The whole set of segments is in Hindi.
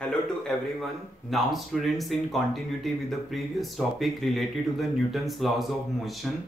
Hello to everyone. Now, students, in continuity with the previous topic related to the Newton's laws of motion.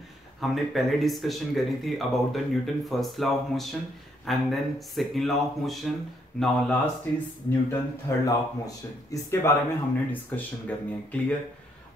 हमने पहले डिस्कशन करी थी about the Newton first law of motion and then second law of motion now last is Newton third law of motion इसके बारे में हमने डिस्कशन करनी है क्लियर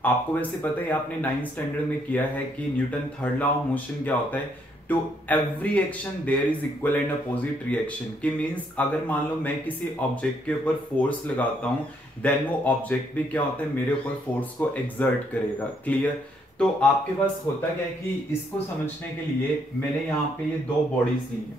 आपको वैसे पता है आपने नाइन्थ स्टैंडर्ड में किया है कि Newton third law of motion क्या होता है to every action there is equal and opposite reaction की मीन्स अगर मान लो मैं किसी ऑब्जेक्ट के ऊपर फोर्स लगाता हूँ देन वो ऑब्जेक्ट भी क्या होता है मेरे ऊपर फोर्स को एक्सर्ट करेगा क्लियर तो आपके पास होता क्या है कि इसको समझने के लिए मैंने यहाँ पे ये दो बॉडीज ली है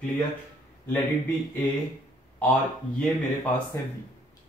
clear let it be A और ये मेरे पास है बी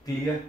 क्लियर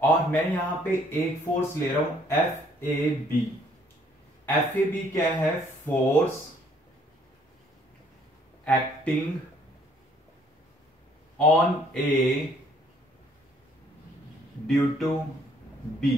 और मैं यहाँ पे एक फोर्स ले रहा हूँ F A B F A B क्या है force acting on A due to B.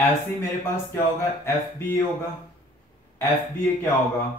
ऐसे ही मेरे पास क्या होगा? एफ़ बी ए होगा। एफ़ बी ए क्या होगा?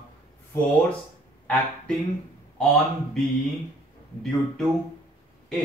Force acting on B due to A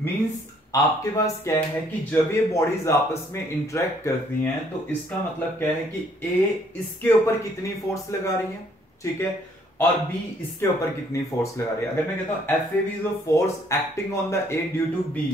means आपके पास क्या है कि जब ये बॉडीज आपस में इंटरेक्ट करती हैं तो इसका मतलब क्या है कि ए इसके ऊपर कितनी फोर्स लगा रही है? ठीक है? और बी इसके ऊपर कितनी फोर्स लगा रही है? अगर मैं कहता हूँ F A B force acting on the A due to B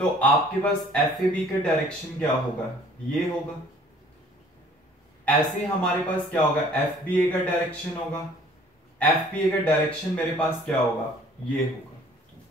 तो आपके पास एफ़ ए बी का डायरेक्शन क्या होगा? ये होगा। ऐसे हमारे पास क्या होगा? एफ़ बी ए का डायरेक्शन होगा। एफ़ बी ए का डायरेक्शन मेरे पास क्या होगा? ये होगा।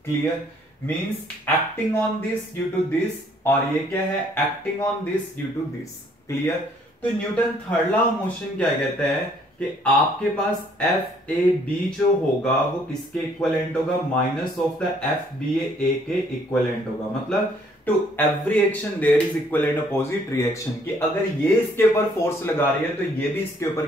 Clear means acting on this due to this और ये क्या है? Acting on this due to this clear तो न्यूटन थर्ड लॉ मोशन क्या कहता है? कि आपके पास एफ़ ए बी जो होगा, वो किसके इक्वलेंट होगा? Minus of the F B A के इक्वलेंट होगा। मतलब to every action there is equal and opposite reaction कि अगर ये इसके ऊपर फोर्स लगा रही है तो ये भी इसके ऊपर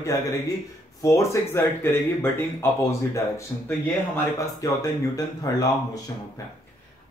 क्या करेगी? फोर्स एक्सर्ट करेगी बट इन अपोजिट डायरेक्शन तो ये हमारे पास क्या होता है? न्यूटन थर्ड लॉ मोशन होता है।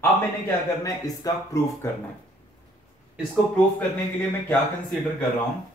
अब मैंने क्या करना है? इसका प्रूफ करना है। इसको प्रूफ करने के लिए मैं क्या कंसीडर कर रहा हूँ?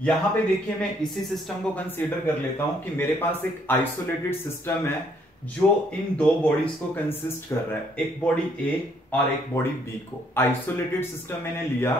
यहाँ पे देखिए मैं इसी सिस्टम को कंसीडर कर लेता हूँ कि मेरे पास एक आइसोलेटेड सिस्टम है जो इन दो बॉडीज को कंसिस्ट कर रहा है, एक बॉडी ए और एक बॉडी बी को। आइसोलेटेड सिस्टम मैंने लिया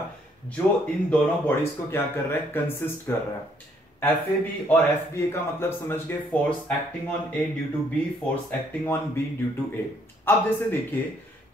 जो इन दोनों बॉडीज को क्या कर रहा है कंसिस्ट कर रहा है। एफ़ ए बी और एफ़ बी ए का मतलब समझ गए force acting on A due to B force acting on B due to A अब जैसे देखिए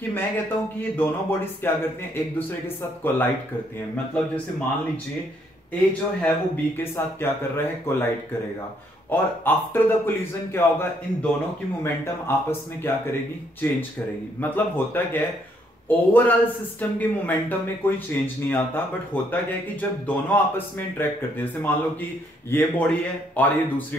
कि मैं कहता हूँ कि ये दोनों बॉडीज क्या करती हैं, एक दूसरे के साथ कोलाइड करती हैं। मतलब जैसे मान लीजिए ए जो है वो बी के साथ क्या कर रहा है? कोलाइड करेगा। और आफ्टर द कोलिजन क्या होगा? इन दोनों की मोमेंटम आपस में क्या करेगी? चेंज करेगी। मतलब होता क्या है? ओवरऑल सिस्टम के मोमेंटम में कोई चेंज नहीं आता बट होता क्या है कि जब दोनों आपस में इंटरेक्ट करते हैं, जैसे मान लो कि ये बॉडी है और ये दूसरी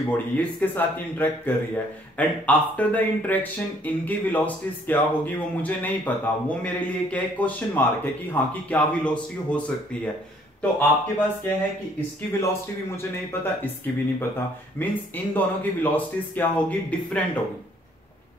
बॉडी ये इसके साथ ही इंटरेक्ट कर रही है एंड आफ्टर द इंटरेक्शन इनकी विलोसिटीज क्या होगी वो मुझे नहीं पता। वो मेरे लिए क्या क्वेश्चन मार्क है कि हाँ की क्या विलोसिटी हो सकती है। तो आपके पास क्या है कि इसकी वेलोसिटी भी मुझे नहीं पता, इसकी भी नहीं पता। मींस इन दोनों की वेलोसिटीज क्या होगी? डिफरेंट होगी।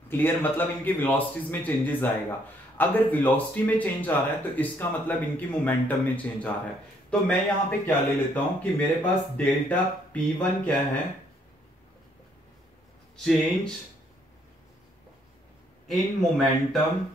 क्लियर मतलब इनकी वेलोसिटीज में चेंजेस आएगा। अगर वेलोसिटी में चेंज आ रहा है तो इसका मतलब इनकी मोमेंटम में चेंज आ रहा है। तो मैं यहाँ पे क्या ले लेता हूँ कि मेरे पास डेल्टा पी वन क्या है? Change in momentum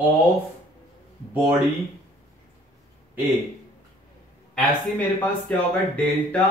of body A ऐसे मेरे पास क्या होगा? डेल्टा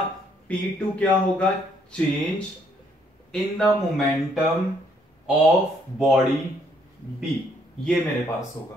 पी टू क्या होगा? Change in the momentum of body B ये मेरे पास होगा।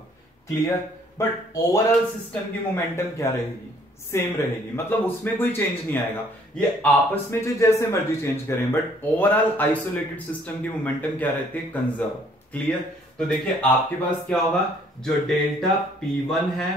क्लियर? बट ओवरऑल सिस्टम की मोमेंटम क्या रहेगी? सेम रहेगी। मतलब उसमें कोई चेंज नहीं आएगा। ये आपस में जो जैसे मर्ज़ी चेंज करें, बट ओवरऑल आइसोलेटेड सिस्टम की मोमेंटम क्या रहती है? कंजर्व। क्लियर तो देखिए, आपके पास क्या होगा? जो डेल्टा P1 है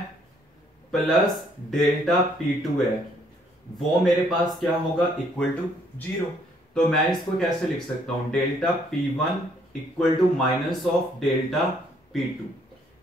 प्लस डेल्टा P2 है, वो मेरे पास क्या होगा? इक्वल टू ज़ीरो तो मैं इसको कैसे लिख सकता हूँ? Delta P1 equal to minus of delta P2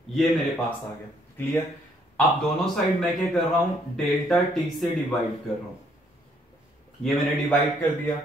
ये मेरे पास आ गया. क्लियर अब दोनों साइड मैं क्या कर रहा हूँ? डेल्टा टी से डिवाइड कर रहा हूँ. ये मैंने डिवाइड कर दिया.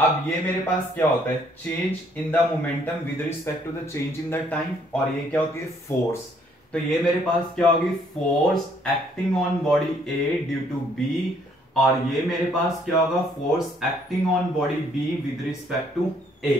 अब ये मेरे पास क्या होता है? Change in the momentum with respect to the change in the time और ये क्या होती है? फोर्स तो ये मेरे पास क्या होगी? Force acting on body A due to B और ये मेरे पास क्या होगा? Force acting on body B with respect to A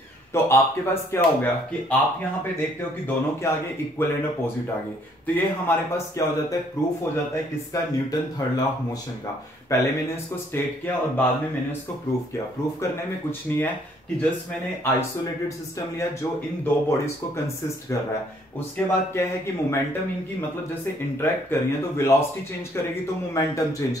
तो आपके पास क्या हो गया कि आप यहाँ पे देखते हो कि दोनों के आगे इक्वल एंड अपोजिट आगे। तो ये हमारे पास क्या हो जाता है? प्रूफ हो जाता है किसका? Newton third law of motion का। पहले मैंने इसको स्टेट किया और बाद में मैंने इसको प्रूफ किया। प्रूफ करने में कुछ नहीं है कि जस्ट मैंने आइसोलेटेड सिस्टम लिया जो इन दो बॉडीज को कंसिस्ट कर रहा है। उसके बाद क्या है कि मोमेंटम इनकी मतलब जैसे इंटरेक्ट कर रही है तो वेलोसिटी चेंज करेगी तो मोमेंटम चेंज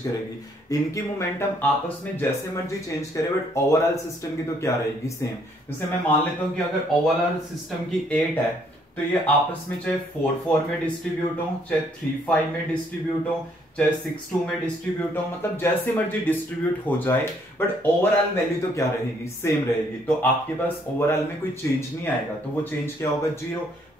करेगी। इनकी मोमेंटम आपस में जैसे मर्ज़ी चेंज करे बट ओवरऑल सिस्टम की तो क्या रहेगी? सेम जैसे मैं मान लेता हूँ कि अगर ओवरऑल सिस्टम की एट है तो ये आपस में चाहे फोर फोर में डिस्ट्रीब्यूट हो, चाहे थ्री फाइव में डिस्ट्रीब्यूट हो चाहे सिक्स टू में डिस्ट्रीब्यूट हो मतलब जैसे मर्ज़ी डिस्ट्रीब्यूट हो जाए बट ओवरऑल वैल्यू तो क्या रहेगी? सेम रहेगी। तो आपके पास ओवरऑल में कोई चेंज नहीं आएगा। तो वो चेंज क्या होगा? ज़ीरो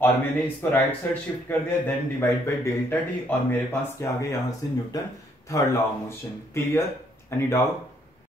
और मैंने इसको राइट साइड शिफ्ट कर दिया then divide by delta D और मेरे पास क्या आ गया? यहाँ से Newton third law motion clear any doubt